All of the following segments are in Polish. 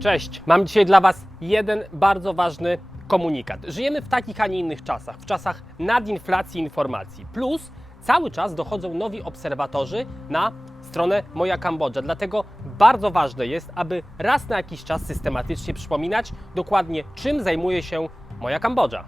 Cześć, mam dzisiaj dla Was jeden bardzo ważny komunikat. Żyjemy w takich, a nie innych czasach, w czasach nadinflacji informacji. Plus cały czas dochodzą nowi obserwatorzy na stronę Moja Kambodża. Dlatego bardzo ważne jest, aby raz na jakiś czas systematycznie przypominać dokładnie, czym zajmuje się Moja Kambodża.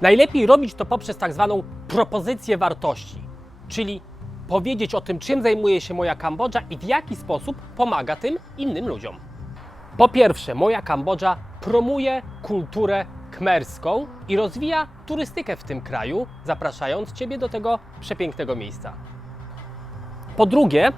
Najlepiej robić to poprzez tak zwaną propozycję wartości, czyli powiedzieć o tym, czym zajmuje się Moja Kambodża i w jaki sposób pomaga tym innym ludziom. Po pierwsze, moja Kambodża promuje kulturę kmerską i rozwija turystykę w tym kraju, zapraszając Ciebie do tego przepięknego miejsca. Po drugie,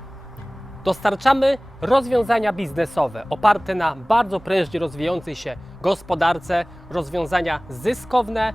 dostarczamy rozwiązania biznesowe oparte na bardzo prężnie rozwijającej się gospodarce, rozwiązania zyskowne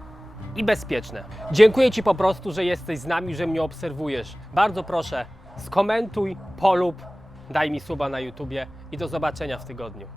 i bezpieczne. Dziękuję Ci po prostu, że jesteś z nami, że mnie obserwujesz. Bardzo proszę, skomentuj, polub, daj mi suba na YouTubie i do zobaczenia w tygodniu.